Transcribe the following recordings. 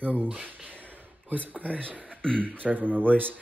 Yo, what's up guys? Sorry for my voice,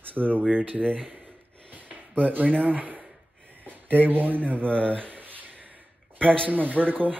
it's a little weird today. But right now, day one of uh, practicing my vertical.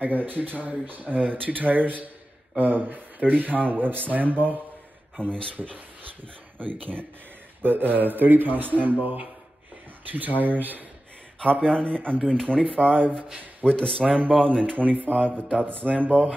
I got two tires, uh, two tires, uh, 30 pound web slam ball. How many switch, switch? Oh, you can't. But uh, 30 pound slam ball, two tires, hopping on it. I'm doing 25 with the slam ball and then 25 without the slam ball.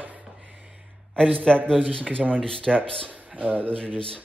I just stacked those just in case I want to do steps. Uh, those are just,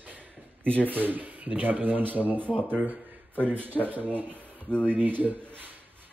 are for the jumping ones so I won't fall through. If I do steps, I won't really need to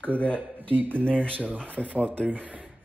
go that deep in there. So if I fall through,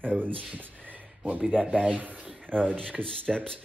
it won't be that bad uh, just because steps.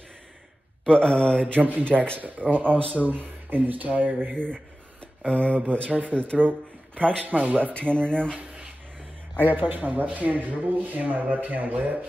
But uh, jumping jacks also in this tire right here. Uh, but sorry for the throat. Practice my left hand right now. I gotta practice my left hand dribble and my left hand layup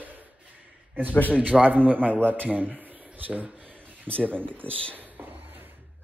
especially driving with my left hand. So let me see if I can get this.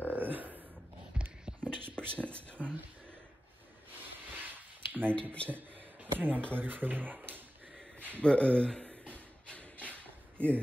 Uh, how much is percent this one? 19%. I'm gonna unplug it for a little. But uh, yeah.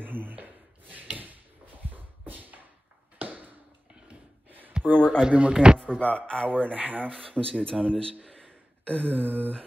We're work, I've been working out for about hour and a half. Let's see the time it is. Uh,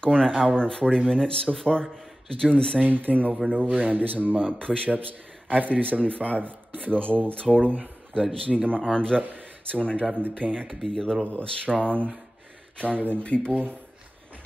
going an hour and 40 minutes so far just doing the same thing over and over and I do some uh, push-ups. I have to do 75 for the whole total because I just need to get my arms up. So when I drive in the paint, I could be a little uh, strong, stronger than people.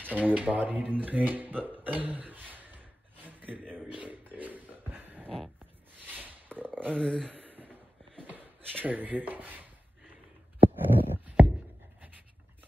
So I won't get bodied in the paint, but uh, good area right there. But, uh, let's try right here.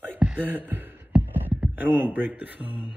Like that. I don't want to break the phone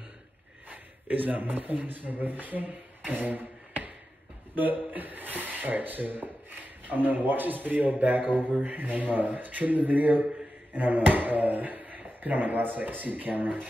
is not my phone, it's my brother's phone. Um, but, all right, so I'm gonna watch this video back over and I'm gonna trim the video and I'm gonna uh, put on my glasses so I can see the camera.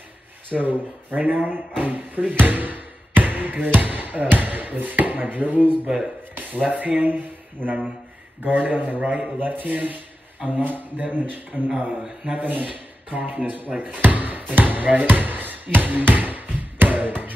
So right now, I'm pretty good, pretty good uh, with my dribbles, but left hand, when I'm guarded on the right, the left hand, I'm not that much, I'm uh, not that much confidence like, like right, easily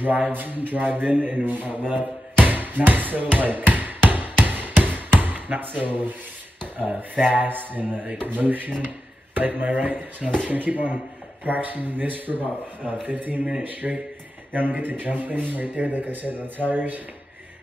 drive drive in and my left, not so like, not so uh, fast and like motion like my right. So I'm just gonna keep on practicing this for about uh, 15 minutes straight. Then I'm gonna get to jumping right there, like I said, on the tires.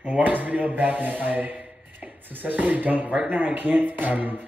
Gonna watch this video back and if I successfully dunk, right now I can't. Um,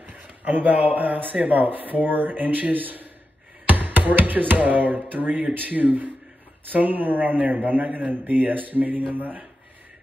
I'm about, uh, I'll say about four inches, four inches uh, or three or two somewhere around there, but I'm not gonna be estimating on that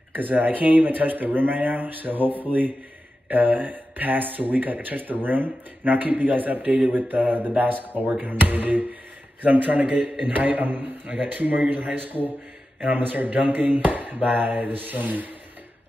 because uh, I can't even touch the rim right now. So hopefully, uh, past a week I can touch the rim, and I'll keep you guys updated with uh, the basketball work I'm gonna do because I'm trying to get in high. Um, I got two more years of high school, and I'm gonna start dunking by the summer,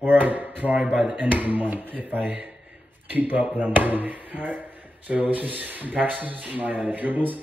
or probably by the end of the month if I keep up what I'm doing. All right. So let's just practice my uh, dribbles.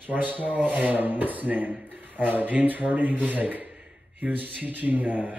So I saw, um, what's his name? Uh, James Harden, he was like, he was teaching uh,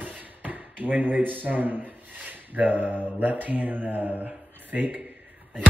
Dwyane Wade's son the left hand uh, fake. Like,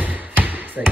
it's like,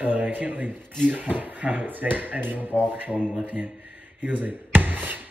uh, I can't really do, it's like, I have no ball control in the left hand. He goes like,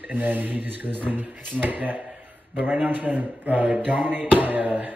and then he just goes in, something like that. But right now I'm trying to uh, dominate my uh,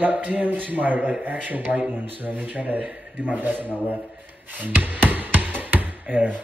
left hand to my like actual right one. So I'm gonna try to do my best on my left. And I gotta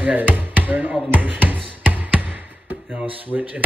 I gotta learn all the motions. Then I'll switch if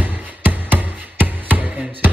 second to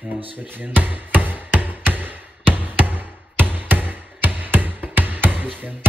and I'll switch again. Switch again.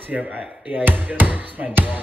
See, I, I yeah, I gotta my ball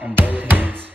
on both hands.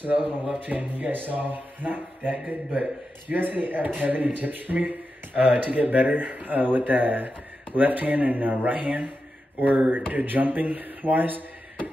So that was my left hand. You guys saw, not that good, but do you guys any, have any tips for me uh, to get better uh, with the left hand and uh, right hand or jumping wise?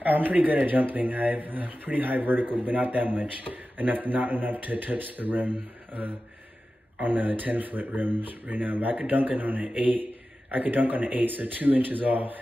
I'm pretty good at jumping. I have pretty high vertical, but not that much. Enough, not enough to touch the rim uh, on the 10 foot rims right now. But I could dunk it on an eight. I could dunk on an eight, so two inches off,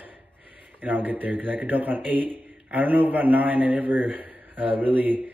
and I'll get there. Cause I could dunk on eight. I don't know about nine. I never uh, really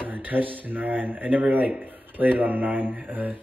uh, touched the nine. I never like played on a nine uh,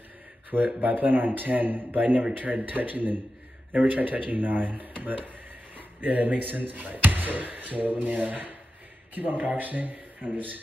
but I played on 10. But I never tried touching the, never tried touching nine. But yeah, it makes sense. Like, so, so let me uh, keep on practicing. I'm just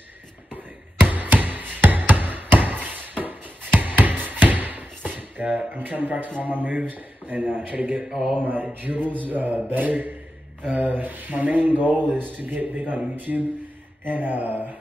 that. I'm trying to practice all my moves and uh, try to get all my dribbles uh, better. Uh, my main goal is to get big on YouTube and uh,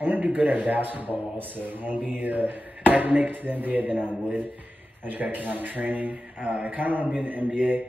I want to do good at basketball also. I want to be, uh, I can make it to the NBA, then I would. I just got to keep on training. Uh, I kind of want to be in the NBA,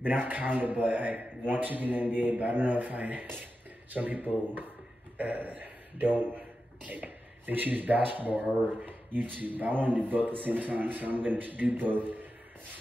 but not kind of, but I want to be in the NBA, but I don't know if I, some people don't, they choose basketball or YouTube. I want to do both at the same time, so I'm going to do both.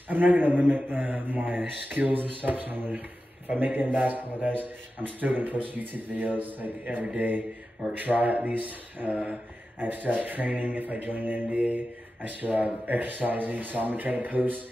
I'm not going to limit uh, my skills and stuff, so I'm going to, if I make it in basketball, guys, I'm still to post YouTube videos like every day, or try at least. Uh, I still have training if I join the NBA. I still have exercising, so I'm to try to post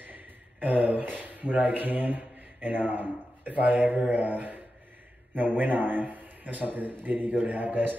uh, what I can. And um, if I ever, uh, no, when I, that's not something good ego to have, guys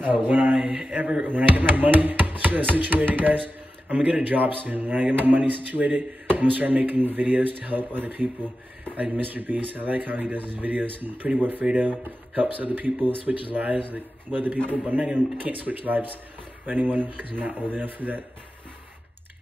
uh, when I ever, when I get my money situated, guys, I'm gonna get a job soon. When I get my money situated, I'm gonna start making videos to help other people, like Mr. Beast. I like how he does his videos, and Pretty Boy Fredo helps other people, switches lives like with other people. But I'm not gonna, can't switch lives with anyone because I'm not old enough for that.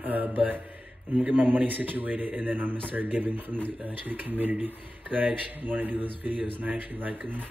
Uh, but I'm gonna get my money situated, and then I'm gonna start giving from the, uh, to the community because I actually want to do those videos, and I actually like them.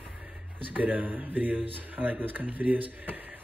It's good uh, videos. I like those kind of videos.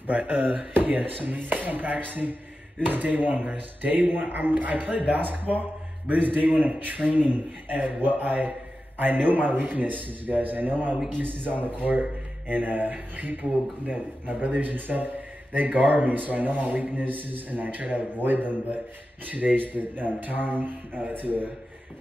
But uh, yeah, so I'm practicing. This is day one, guys. Day one, I'm, I play basketball, but it's day one of training at what I, I know my weaknesses, guys. I know my weaknesses on the court and uh, people, you know, my brothers and stuff, they guard me, so I know my weaknesses and I try to avoid them, but today's the um, time uh, to uh,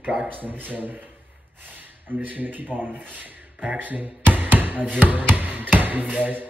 practice them, so I'm just gonna keep on practicing my dribble and talking to you guys.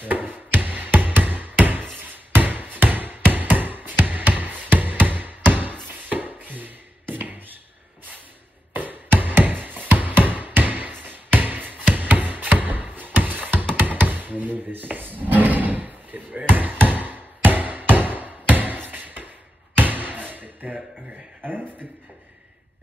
So.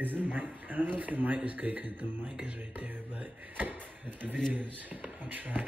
Is the mic, I don't know if the mic is good because the mic is right there, but if the video is, I'll try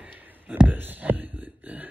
my best. Like that.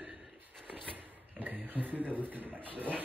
Okay, hopefully that lifted the mic though.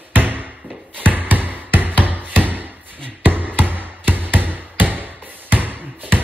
let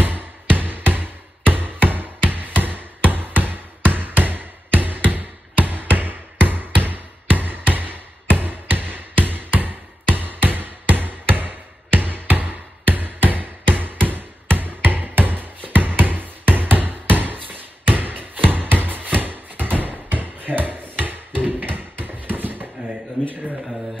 try to uh,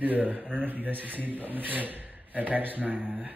do a, I don't know if you guys can see, but I'm gonna try to uh, practice my uh,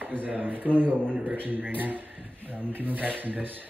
Because uh, I can only go one direction right now, but I'm keeping practicing this.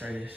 Try this.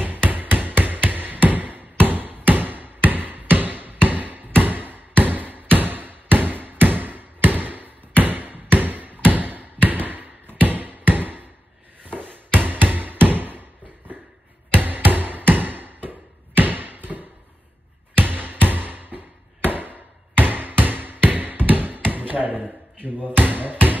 Try to dribble up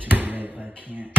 to but I can't.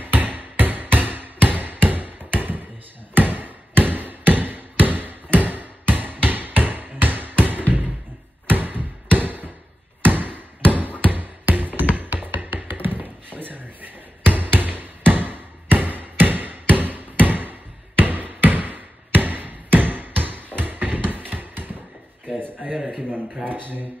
Guys, I gotta keep on practicing,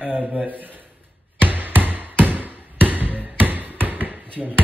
uh, but I'm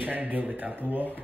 trying to do it without the wall.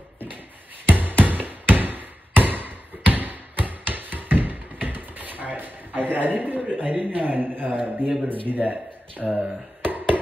Alright, I, I, didn't, be able to, I didn't uh, uh, be able to do that uh,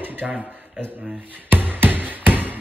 two times. That's my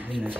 goodness.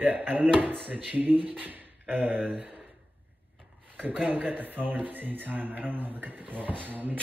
Yeah, I don't know if it's a cheating. Uh, cause kind of look at the phone at the same time. I don't want to look at the ball. So let me.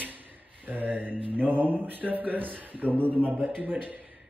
Uh, no homo stuff, guys. Don't look at my butt too much.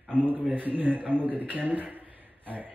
I'm looking at the, I'm looking at the camera. All right.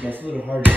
That's a little harder.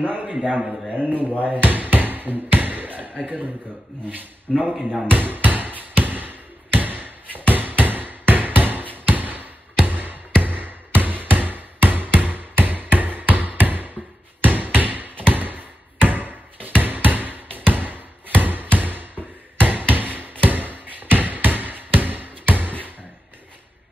I'm not looking down by the way. I don't know why. I, I gotta look up. I'm not looking down.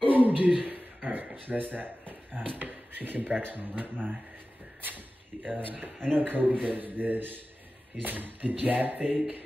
Oh, dude. All right, so that's that. Um, she can practice my lip, my. Uh, I know Kobe does this. He's the jab fake,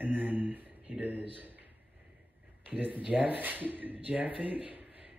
and then he does. He does the jab, jab fake,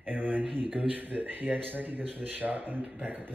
and when he goes for the, he acts like he goes for the shot. Me back up.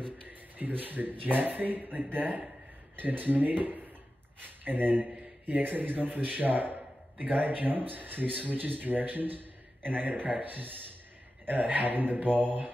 He goes for the jab fake like that to intimidate it, and then he acts like he's going for the shot. The guy jumps, so he switches directions, and I gotta practice uh, having the ball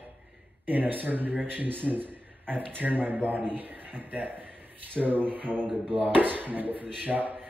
in a certain direction since I have to turn my body like that. So I won't get blocks when I go for the shot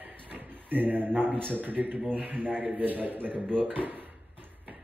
and uh, not be so predictable and not get read like, like a book.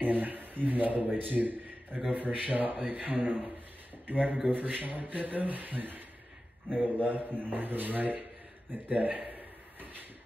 And even the other way too. If I go for a shot, like, I don't know, do I ever go for a shot like that though? Like, I go left and then I go right, like that.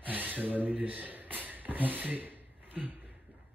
Alright, so let me just.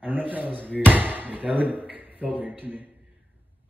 I don't know if that was weird. Like, that looked, felt weird to me.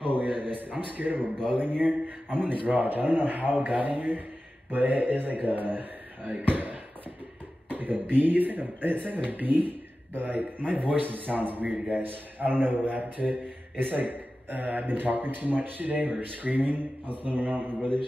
Oh yeah, guys, I'm scared of a bug in here. I'm in the garage. I don't know how it got in here, but it's like a like a like a bee. It's like a it's like a bee, but like my voice sounds weird, guys. I don't know what happened to it. It's like uh, I've been talking too much today or screaming. I was playing around with my brothers.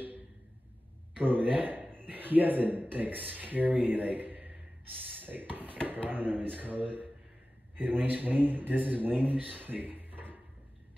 Bro, that he has a like scary like like I don't know what he's called it. His wings when he does his wings like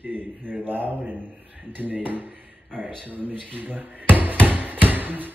Dude, they're loud and intimidating. All right, so let me just keep going.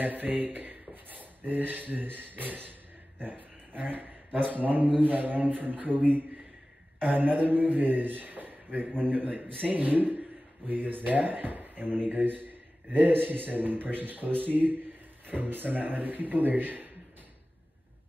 Yeah, fake. This, this, this, that. All right. That's one move I learned from Kobe. Another move is like when like the same move where he goes that, and when he goes this, he said when the person's close to you, from some athletic people, there's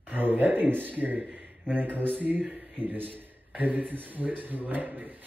bro, that thing's scary. When they're close to you, he just pivots his foot to the left. Like,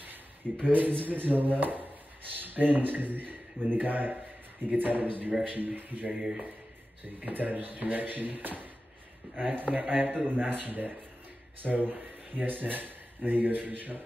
he pivots his foot to the left, spins because when the guy he gets out of his direction, he's right here, so he gets out of his direction. I have to, I have to master that. So he has to, and then he goes for the shot.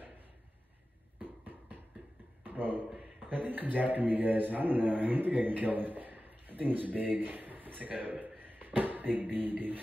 Bro, That thing comes after me, guys. I don't know. I don't think I can kill it. That thing's big. It's like a big bee, dude.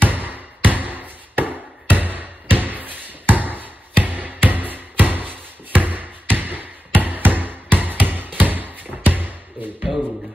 Oh.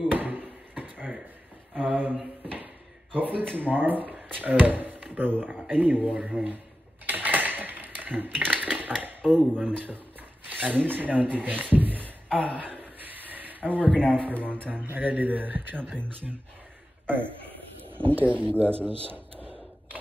Ooh. Um, hopefully tomorrow. Uh, bro, I need water. Hold. Hmm. Alright. Oh, I almost fell. Alright, let me sit down with you guys. Ah, I've been working out for a long time. I gotta do the jumping soon. Alright, let me take off my glasses.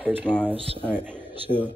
Hurts my eyes. Alright, so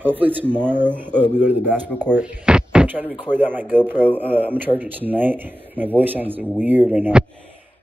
hopefully tomorrow uh, we go to the basketball court. I'm trying to record that on my GoPro. Uh, I'm gonna charge it tonight. My voice sounds weird right now.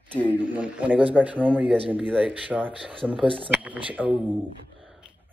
Dude, when, when it goes back to normal, you guys are gonna be like shocked. Cause I'm gonna post some different shit. Oh,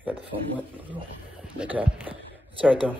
I got the phone wet. Okay, it's alright though.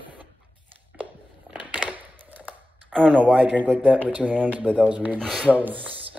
I don't know why I drink like that with two hands, but that was weird. that was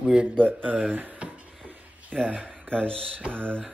weird, but uh, yeah, guys. Uh,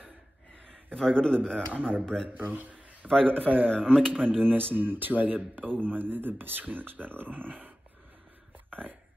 if I go to the, uh, I'm out of breath, bro. If I go, if I, uh, I'm gonna keep on doing this until I get. Oh my, the screen looks bad a little. Huh?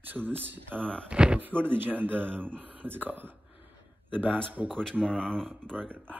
So this, uh, if you go to the gym, the, what's it called? The basketball court tomorrow, I got, bro, I.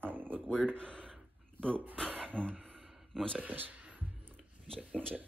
I don't look weird, but, hold on, one sec, guys. One sec, one sec.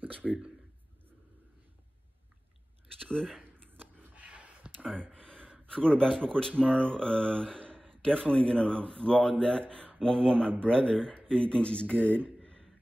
Looks weird. Still there? All right. If we go to basketball court tomorrow, uh, definitely gonna vlog that. One with my brother. He thinks he's good.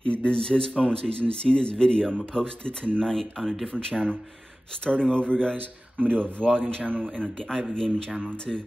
This is his phone, so he's gonna see this video. I'm gonna post it tonight on a different channel. Starting over, guys. I'm gonna do a vlogging channel and a, I have a gaming channel too.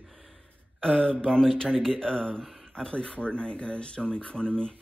Uh, but I'm gonna try to get. Uh, I play Fortnite, guys. Don't make fun of me.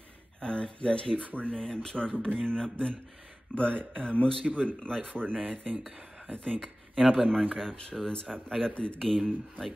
Uh, if you guys hate Fortnite, I'm sorry for bringing it up then. But uh, most people like Fortnite, I think. I think, and I play Minecraft, so it's, I, I got the game like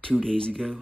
two days ago,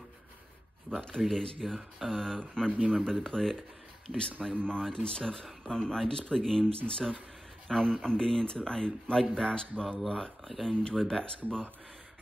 about three days ago. Uh, my me and my brother play it do some like mods and stuff. Um, I just play games and stuff. And I'm, I'm getting into, I like basketball a lot. Like I enjoy basketball.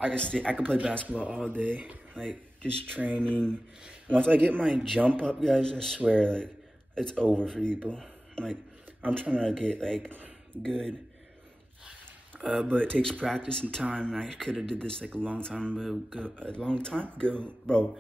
I can stay, I can play basketball all day. Like just training. Once I get my jump up, guys, I swear, like it's over for people. Like I'm trying to get like good. Uh, but it takes practice and time. I could have did this like a long time ago. A long time ago, bro.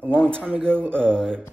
A long time ago, uh,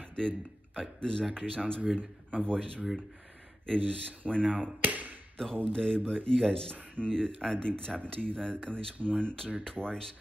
I did like this actually sounds weird. My voice is weird. It just went out the whole day. But you guys, I think this happened to you guys at least once or twice.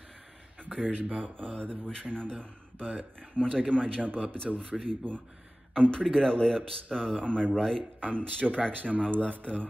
Who cares about uh, the voice right now though? But once I get my jump up, it's over for people. I'm pretty good at layups uh, on my right. I'm still practicing on my left though.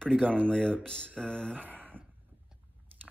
Pretty good on layups. Uh,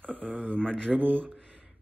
uh my dribble,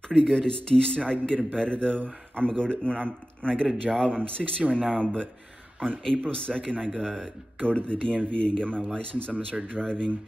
pretty good. It's decent. I can get it better though. I'm gonna go to when I'm when I get a job. I'm 16 right now, but on April 2nd, I go go to the DMV and get my license. I'm gonna start driving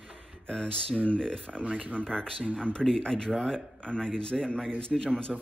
uh, soon. If I, when I keep on practicing, I'm pretty. I drive. I'm not gonna say. It, I'm not gonna snitch on myself,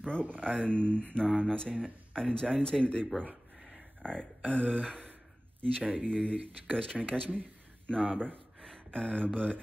bro. I no, I'm not saying it. I didn't say. I didn't say anything, bro. All right. Uh, you trying? You guys trying to catch me? Nah, bro. Uh, but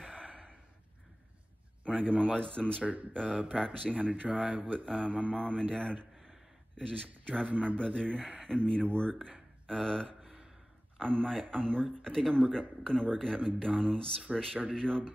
when I get my license, I'm gonna start uh, practicing how to drive with uh, my mom and dad. They're just driving my brother and me to work. Uh, I might, I'm work. I think I'm working, gonna work at McDonald's for a starter job.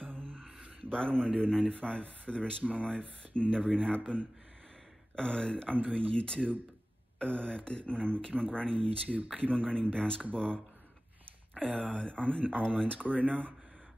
Um, but I don't want to do a nine to five for the rest of my life. Never gonna happen. Uh, I'm doing YouTube. Uh, to, when I'm keep on grinding YouTube, keep on grinding basketball. Uh, I'm in online school right now.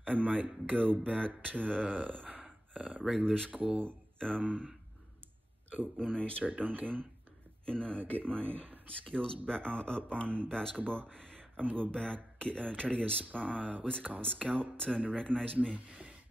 I might go back to uh, regular school um, when I start dunking and uh, get my skills uh, up on basketball. I'm gonna go back, get, uh, try to get a uh, what's it called, scout to, to recognize me.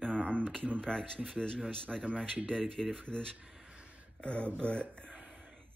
Uh, I'm keeping practicing for this, guys. Like I'm actually dedicated for this. Uh, but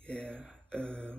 yeah, uh,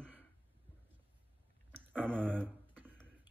I'm a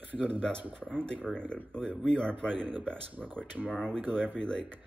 if we go to the basketball court, I don't think we're gonna go. To, we are probably gonna go basketball court tomorrow. We go every like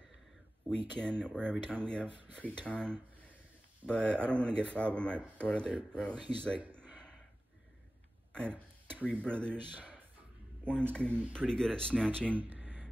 weekend or every time we have free time. But I don't want to get fouled by my brother, bro. He's like, I have three brothers. One's getting pretty good at snatching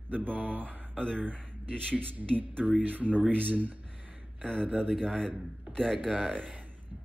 the ball. Other just shoots deep threes from the reason. Uh, the other guy, that guy,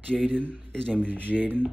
Jaden. His name is Jaden.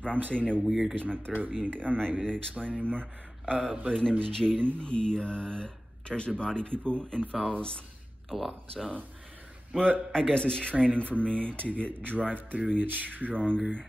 But I'm saying it weird because my throat. You know, I'm not even explaining anymore. Uh, but his name is Jaden. He uh, tries to body people and fouls a lot. So, but I guess it's training for me to get drive through and get stronger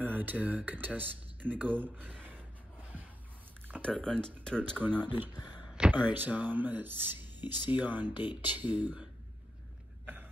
uh, to contest in the goal. Throat throat's going out, dude. All right, so I'm gonna see see you on day two.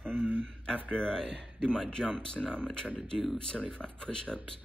Um, after I do my jumps, and I'm gonna try to do 75 push-ups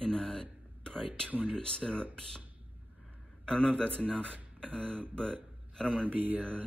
and uh, probably 200 sit-ups. I don't know if that's enough, uh, but I don't want to be uh,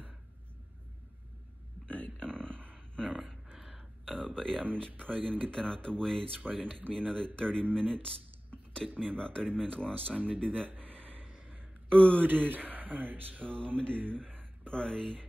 like I don't know, whatever. Uh, but yeah, I'm just probably gonna get that out the way. It's probably gonna take me another 30 minutes. It took me about 30 minutes last time to do that. Oh, dude. All right, so I'm gonna do probably.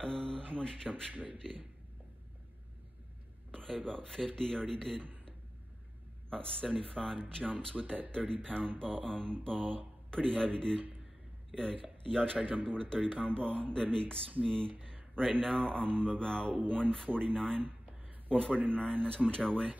Uh, how much jump should I do? Probably about 50. I Already did about 75 jumps with that 30 pound ball. Um, ball pretty heavy, dude. Yeah, y'all try jumping with a 30 pound ball. That makes me Right now, I'm about 149. 149, that's how much I weigh.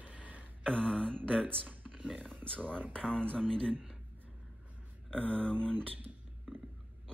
Uh, that's, man, that's a lot of pounds on me, dude. Uh, one, two,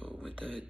oh, with that,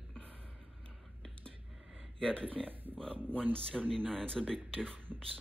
yeah, puts me up well, 179. It's a big difference.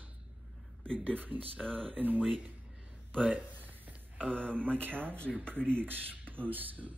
Big difference uh, in weight. But uh, my calves are pretty explosive.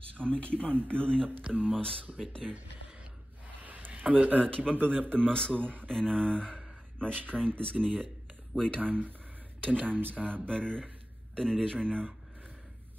So I'm gonna keep on building up the muscle right there. I'm gonna uh, keep on building up the muscle and uh, my strength is gonna get way time, 10 times uh, better than it is right now.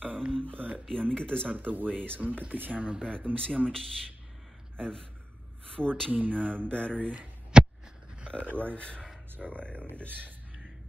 Um, but yeah, let me get this out of the way. So I'm gonna put the camera back. Let me see how much I have 14 uh, battery uh, life. So let me just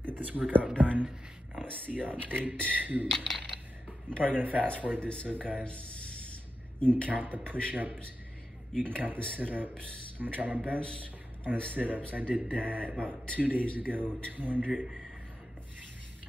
get this workout done. I'm gonna see on day two. I'm probably gonna fast forward this so guys, you can count the push-ups you can count the sit-ups. I'm gonna try my best on the sit-ups. I did that about two days ago, 200.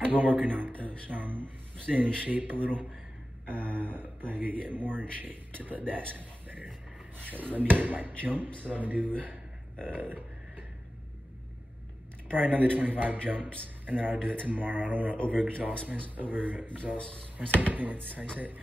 I've been working out though, so I'm staying in shape a little. Uh, but I gotta get more in shape to basketball better. Let me get my jumps. So I'm gonna do uh, probably another 25 jumps, and then I'll do it tomorrow. I don't want to overexhaust myself. Myself. I think that's how you say it.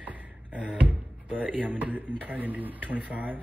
Uh, but yeah, I'm gonna do. I'm probably gonna do 25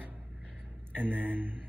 and then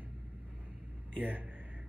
yeah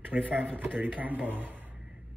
25 with the 30 pound ball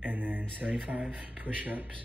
and then 75 push-ups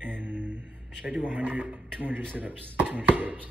and should I do 100 200 sit-ups 200 sit-ups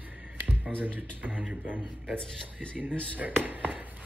I was into 100 but that's just laziness. Sorry.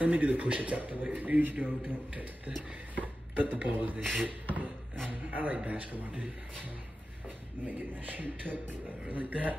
let me do the push-ups out the way dude don't don't touch the but the ball is hit but, um, I like basketball dude. So let me get my shoe tucked like that.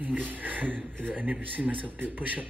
I never see myself do a push-up.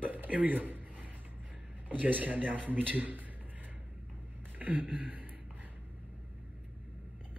But here we go. You guys count down for me too.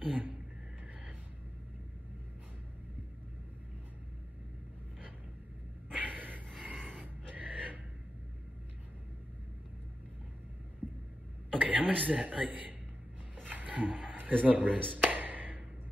Mm. Okay, how much is that? Like, hmm, that's not rest.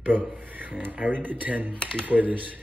Bro, I already did 10 before this,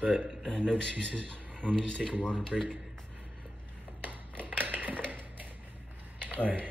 but uh, no excuses. Let me just take a water break. Alright,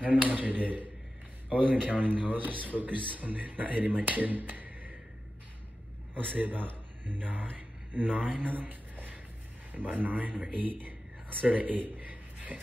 I don't know how much I did. I wasn't counting, I was just focused on not hitting my chin. I'll say about nine, nine of them. About nine or eight. I'll start at eight. Okay.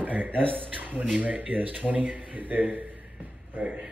Alright. That's 20, right? Yeah, it's 20 right there. Alright.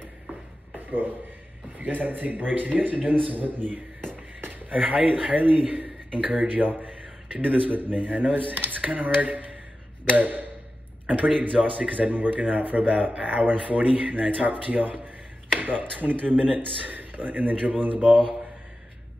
Bro, you guys have to take breaks, if you guys are doing this with me, I highly, highly encourage y'all. to do this with me. I know it's, it's kind of hard, but I'm pretty exhausted because I've been working out for about an hour and 40 and I talked to y'all for about 23 minutes and then dribbling the ball.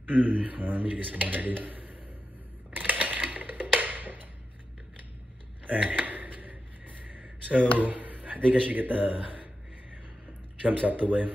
Mm, well, let me get some water, dude. All right. So I think I should get the jumps out the way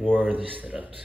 or the sit-ups.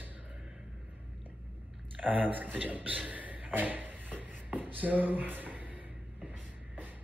Uh, let's get the jumps. All right. So,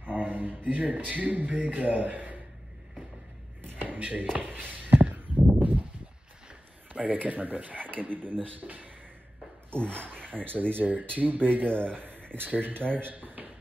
um, these are two big, uh, let me show you. I gotta catch my breath. I can't be doing this. Ooh. All right, so these are two big uh, excursion tires.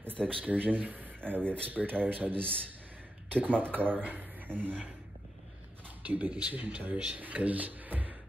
It's the excursion. Uh, we have spare tires. So I just took them out the car and uh, two big excursion tires because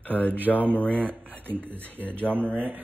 uh, Ja Morant, I think, yeah, Ja Morant,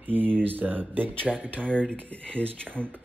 he used a big tracker tire to get his jump,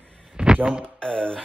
jump uh,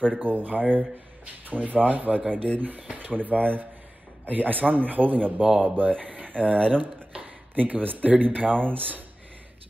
vertical higher, 25, like I did, 25. I, I saw him holding a ball, but uh, I don't think it was 30 pounds,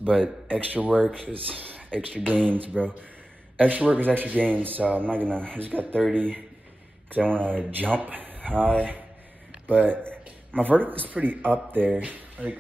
but extra work is extra gains, bro. Extra work is extra gains, so I'm not gonna, I just got 30 because I wanna jump high, but my vertical is pretty up there. Like,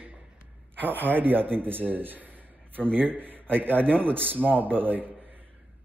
how high do y'all think this is? From here, like, I know it looks small, but like,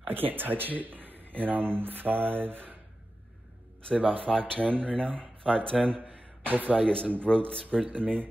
I can't touch it, and I'm five, say about 5'10 right now, 5'10. Hopefully I get some growth spurt in me.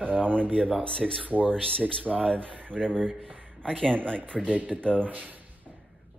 Uh, I want to be about 6'4", 6'5", whatever. I can't like predict it though,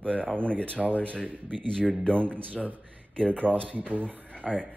but I want to get taller so it'd be easier to dunk and stuff, get across people. All right,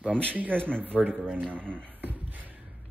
but I'm gonna show you guys my vertical right now. Huh?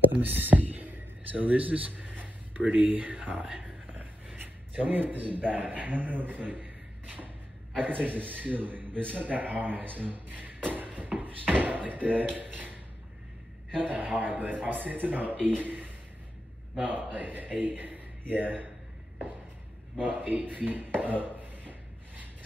Let me see. So this is pretty high. Tell me if this is bad. I don't know if like, I can touch the ceiling, but it's not that high, so just like that not that high, but I'll say it's about eight. About like eight, yeah. About eight feet up.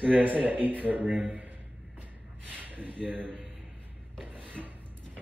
So then I said an eight foot rim. Yeah.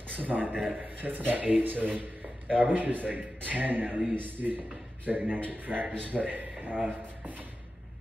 Something like that. So that's about eight. So uh, I wish it was like 10 at least, dude. So I can actually practice. But uh,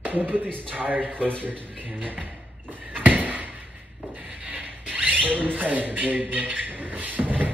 I'm gonna put these tires closer to the camera. Oh, these tires are big, bro.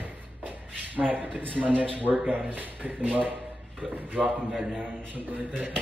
Might have to put this in my next workout, just pick them up, put, drop them back down or something like that.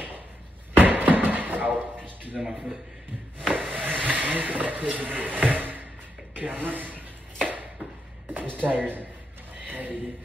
Out, just do them on my foot. Camera. Tire's heavy.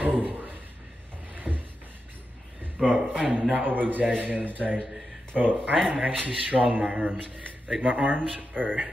Oh. Bro, I am not over exaggerating those tires. Bro, I am actually strong in my arms. Like my arms are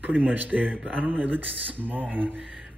pretty much there, but I don't know, it looks small,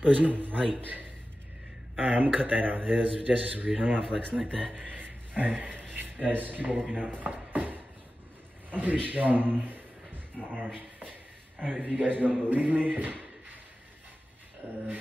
but there's no light. I'm gonna cut that out. That's, that's just weird. I'm not flexing like that. All right, guys, keep on working out. I'm pretty strong in my arms. All right, if you guys don't believe me, uh,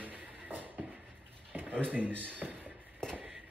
I was thinking this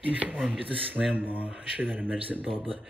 deformed. It's a slam ball. I should have got a medicine ball, but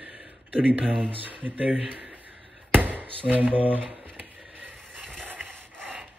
30 pounds right there. Slam ball.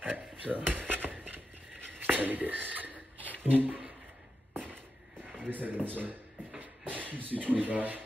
Alright, so, let me this. Oop. I guess I this way. Let's do 25.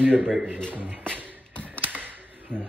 We need a break real quick. Come on.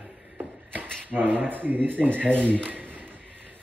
Come on. Wow, see, this thing's heavy.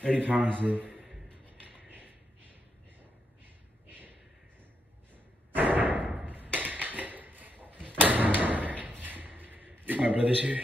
30 pounds, dude. my brother's here.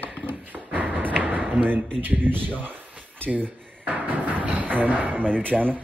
I'm gonna introduce y'all to him on my new channel.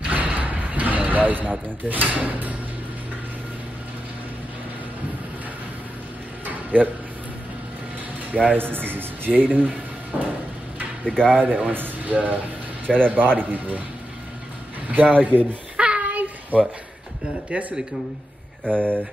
I don't know why he's not doing this. Yep. Guys, this is Jaden, the guy that wants to uh, try to body people. God, kid. Hi. What? Uh, Destiny coming. Uh,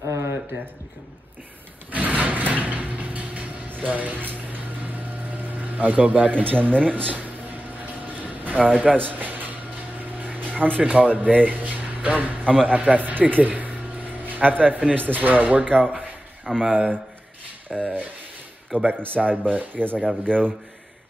Uh, Destiny coming. sorry. I'll go back in 10 minutes. Uh, guys, I'm just gonna call it a day. Come. I'm gonna, after I, good kid, after I finish this workout, I'm gonna uh, go back inside, but I guess I gotta go.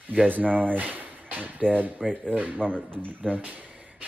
You guys know my dad, right, uh, my, the,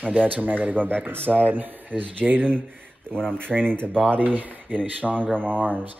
my dad told me I gotta go back inside. This is Jaden. When I'm training to body, getting stronger on my arms,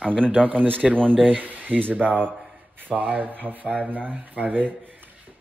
I'm gonna dunk on this kid one day. He's about five, how five nine, five eight,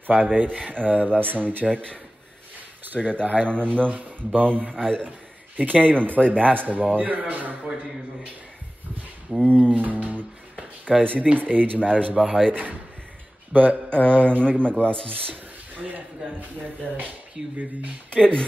five eight. Uh, last time we checked. Still got the height on him though. Bum. I he can't even play basketball. You remember I'm 14 years old. Ooh. Guys, he thinks age matters about height. But uh let me get my glasses. Oh yeah, I forgot. You had the puberty. Kid.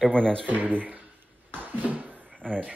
Everyone has puberty. Alright.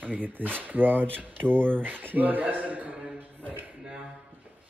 Let me get this garage door key. Well, Destiny coming in like now.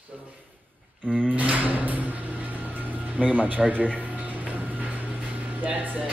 So. Mm. Let me get my charger. That's it.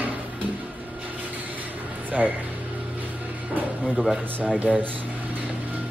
Sorry. Let me go back inside, guys.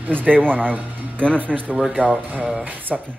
This is day one. I'm gonna finish the workout. Uh, something.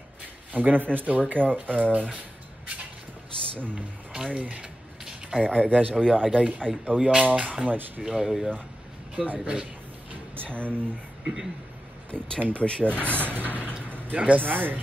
I'm gonna finish the workout. Uh, some I, I, I guys. Oh yeah, I got. I owe y'all. How much do I owe y'all? Close I did ten. I think ten push-ups. I'm guess- tired.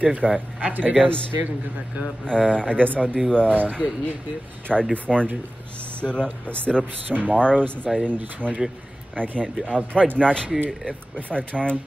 Good guy. I have to I down guess. stairs and go back up. Uh, I guess I'll do. Uh, dude. try to do 400 sit up sit ups tomorrow since I didn't do 200 and I can't do. I'll probably not actually if if I have time.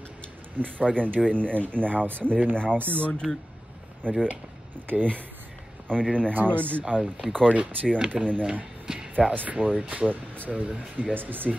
I'm probably gonna do it in, in, in the house. I'm gonna do it in the house. Two hundred. I'm gonna do it. Okay. I'm gonna do it in the house. 200. I'll record it too. I'm putting in the fast forward clip so that you guys can see.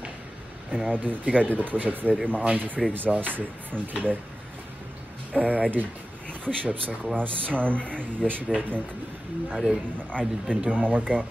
And I'll do. I think I did the push-ups later. My arms are pretty exhausted from today. Uh, I did push-ups like last time, yesterday I think. I did. I did been doing my workout.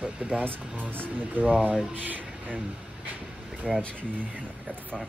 But the basketball's in the garage and garage key. I got the phone.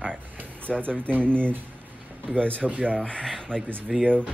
All right, so that's everything we need. You guys hope y'all like this video.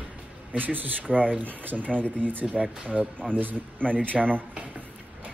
Make sure you subscribe because I'm trying to get the YouTube back up on this my new channel.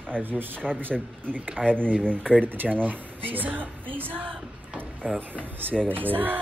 As your subscribers, I, I haven't even created the channel. Face up, face up. Uh, see you guys later.